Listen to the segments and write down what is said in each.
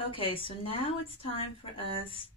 Okay, so now it's time for us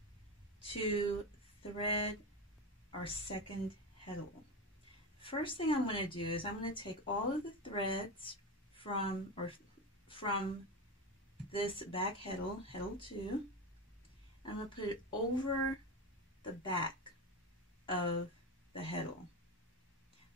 to thread our second heddle. First thing I'm going to do is I'm going to take all of the threads from or from this back heddle, heddle 2, I'm going to put it over the back of the heddle.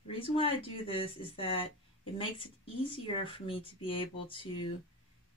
The reason why I do this is that it makes it easier for me to be able to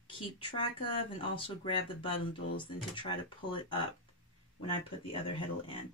keep track of and also grab the bundles than to try to pull it up when I put the other heddle in.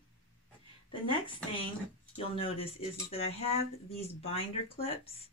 The next thing you'll notice is, is that I have these binder clips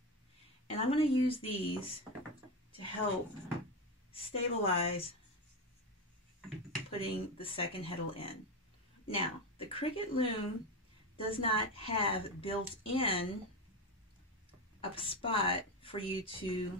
and I'm going to use these to help stabilize putting the second heddle in. Now, the Cricket Loom does not have built in a spot for you to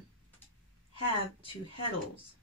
have two heddles.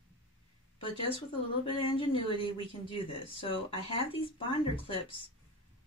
But just with a little bit of ingenuity, we can do this. So I have these binder clips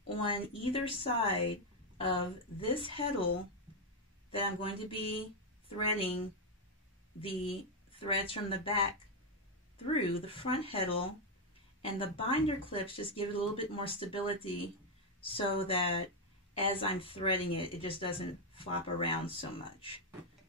on either side of this heddle that I'm going to be threading the threads from the back through the front heddle and the binder clips just give it a little bit more stability so that as I'm threading it, it just doesn't flop around so much.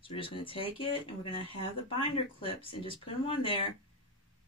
So we're just going to take it and we're going to have the binder clips and just put them on there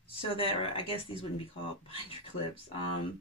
so that, or I guess these wouldn't be called binder clips. Um,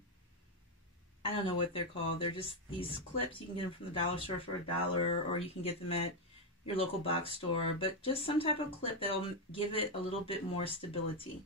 I don't know what they're called. They're just these clips. You can get them from the dollar store for a dollar or you can get them at your local box store. But just some type of clip that'll give it a little bit more stability.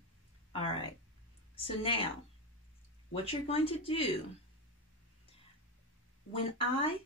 All right. So now, what you're going to do, when I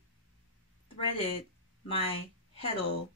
threaded my heddle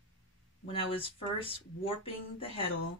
when I was first warping the heddle,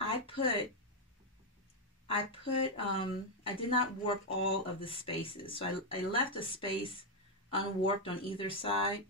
I put I put um, I did not warp all of the spaces. So I, I left a space unwarped on either side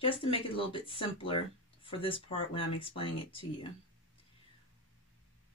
just to make it a little bit simpler for this part when I'm explaining it to you.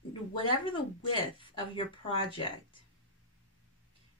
Whatever the width of your project,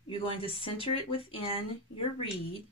you're going to center it within your reed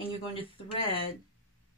and you're going to thread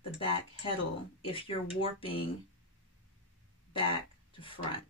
the back heddle if you're warping back to front.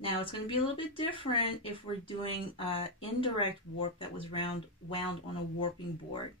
Now it's going to be a little bit different if we're doing uh, indirect warp that was round, wound on a warping board.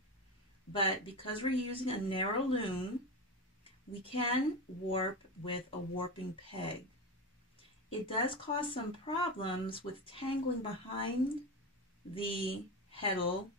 But because we're using a narrow loom, we can warp with a warping peg. It does cause some problems with tangling behind the heddle,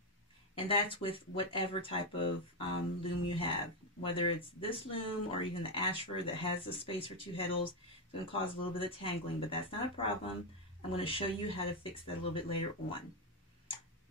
and that's with whatever type of um, loom you have whether it's this loom or even the Ashford that has the space for two heddles, it's going to cause a little bit of tangling, but that's not a problem. I'm going to show you how to fix that a little bit later on.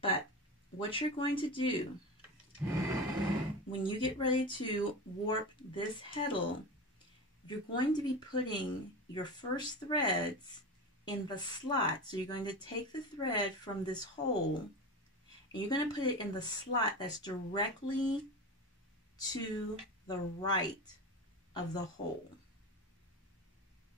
But what you're going to do when you get ready to warp this heddle, you're going to be putting your first threads in the slot. So you're going to take the thread from this hole and you're going to put it in the slot that's directly to the right of the hole.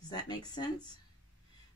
Does that make sense?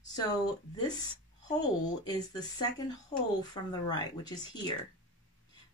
So this hole is the second hole from the right, which is here.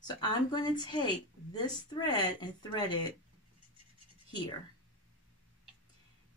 So I'm going to take this thread and thread it here.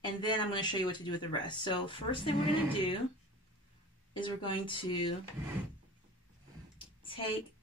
And then I'm going to show you what to do with the rest. So first thing we're going to do is we're going to take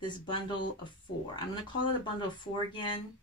this bundle of four. I'm going to call it a bundle of four again,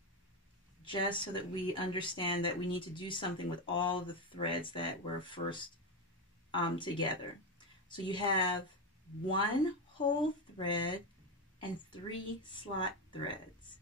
just so that we understand that we need to do something with all the threads that were first um, together. So you have one whole thread and three slot threads.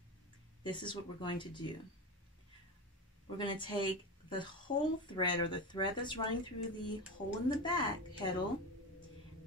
This is what we're going to do. We're going to take the whole thread or the thread that's running through the hole in the back heddle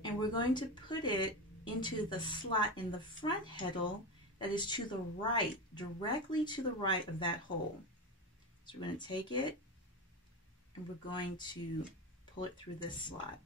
and we're going to put it into the slot in the front heddle that is to the right, directly to the right of that hole. So we're going to take it and we're going to pull it through this slot.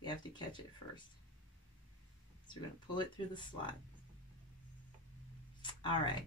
You have to catch it first. So we're going to pull it through the slot. All right.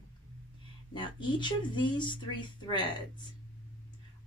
Now each of these three threads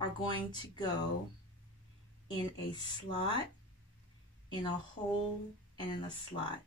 are going to go in a slot in a hole and in a slot.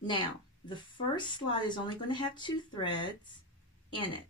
Now, the first slot is only going to have two threads in it.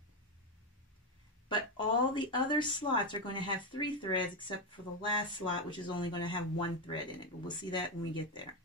but all the other slots are going to have three threads except for the last slot, which is only going to have one thread in it. But we'll see that when we get there.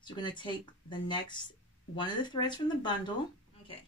So we're going to take the next one of the threads from the bundle. Okay.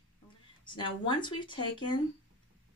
So now once we've taken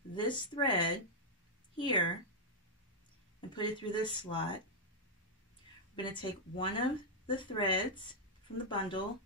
this thread here and put it through this slot, we're going to take one of the threads from the bundle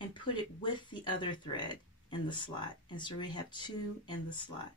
and put it with the other thread in the slot. And so we have two in the slot.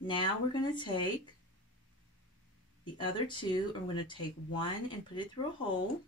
Now we're going to take the other two, we're going to take one and put it through a hole.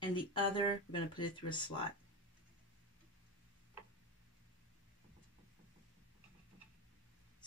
And the other, we're going to put it through a slot.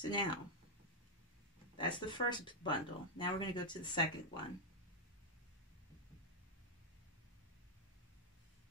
So now, that's the first bundle. Now we're going to go to the second one.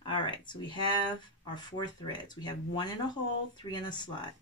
All right, so we have our four threads. We have one in a hole, three in a slot.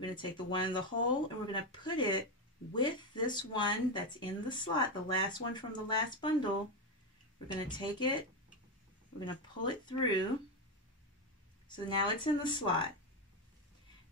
We're going to take the one in the hole and we're going to put it with this one that's in the slot, the last one from the last bundle. We're going to take it, we're going to pull it through. So now it's in the slot.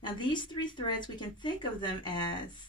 Now these three threads, we can think of them as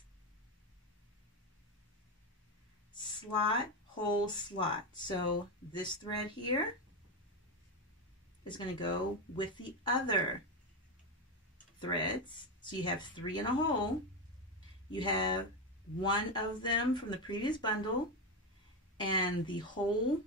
slot, hole, slot. So this thread here is going to go with the other threads. So you have three in a hole. You have one of them from the previous bundle and the hole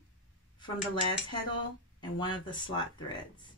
from the last heddle and one of the slot threads.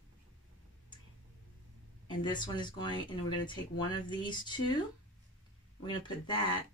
And this one is going, and we're going to take one of these two. We're going to put that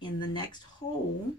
in the next hole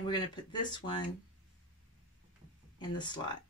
and we're going to put this one in the slot.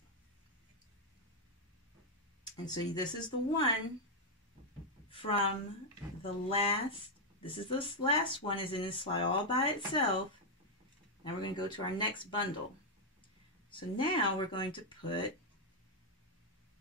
And so this is the one from the last, this is the last one is in the slot all by itself. Now we're going to go to our next bundle. So now we're going to put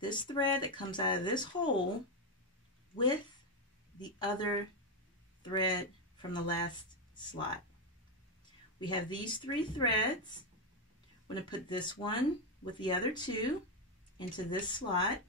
this thread that comes out of this hole with the other thread from the last slot. We have these three threads. I'm going to put this one with the other two into this slot.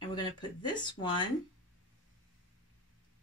And we're going to put this one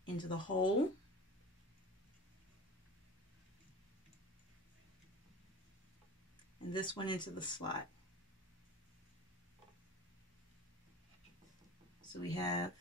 into the hole. This one into the slot. So we have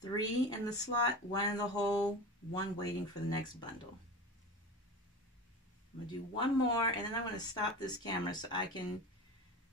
three in the slot, one in the hole, one waiting for the next bundle. I'm going to do one more and then I'm going to stop this camera so I can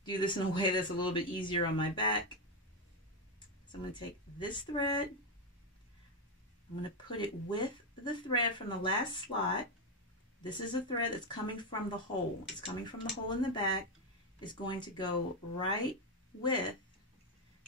do this in a way that's a little bit easier on my back. So I'm going to take this thread, I'm going to put it with the thread from the last slot. This is a thread that's coming from the hole. It's coming from the hole in the back. It's going to go right with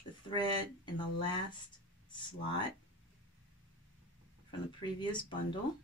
the thread in the last slot from the previous bundle.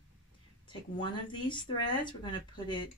Take one of these threads, we're going to put it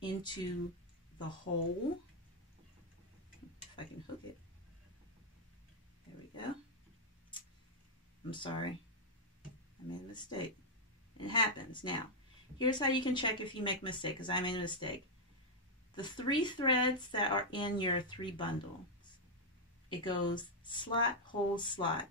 into the hole. If I can hook it. There we go. I'm sorry. I made a mistake. It happens. Now, here's how you can check if you make a mistake, because I made a mistake. The three threads that are in your three bundles, it goes slot, hole, slot.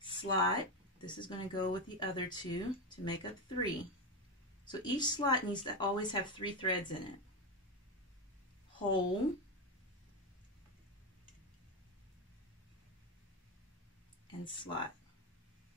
Slot, this is going to go with the other two to make up three. So each slot needs to always have three threads in it. Hole, and slot.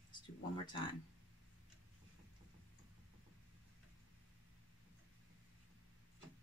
Let's do it one more time.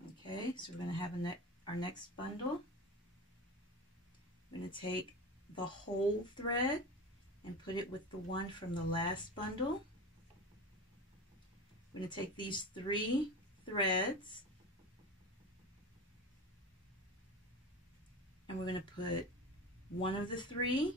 Okay, so we're going to have ne our next bundle. I'm going to take the whole thread and put it with the one from the last bundle. I'm going to take these three threads and we're going to put one of the three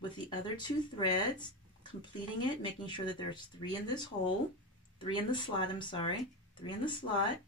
with the other two threads, completing it, making sure that there's three in this hole, three in the slot, I'm sorry, three in the slot.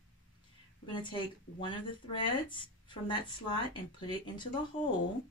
We're going to take one of the threads from that slot and put it into the hole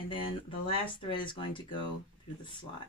and then the last thread is going to go through the slot.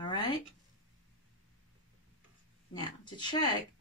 All right? Now, to check,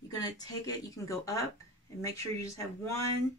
you're going to take it, you can go up and make sure you just have one,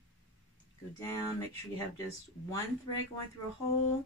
go down, make sure you have just one thread going through a hole,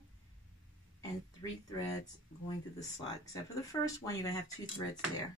and three threads going through the slot. Except for the first one, you're going to have two threads there.